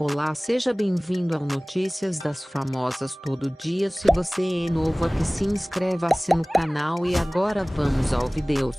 Olá, seja bem-vindo ao Notícias das Famosas todo dia. Se você é novo aqui, se inscreva-se no canal e agora vamos ao vídeo.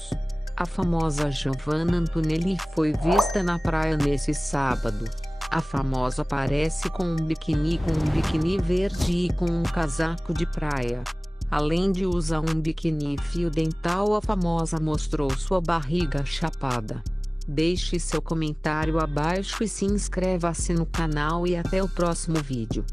A famosa Giovanna Antonelli foi vista na praia nesse sábado. A famosa aparece com um biquíni com um biquíni verde e com um casaco de praia. Além de usar um biquíni fio dental, a famosa mostrou sua barriga chapada. Deixe seu comentário abaixo e se inscreva-se no canal e até o próximo vídeo.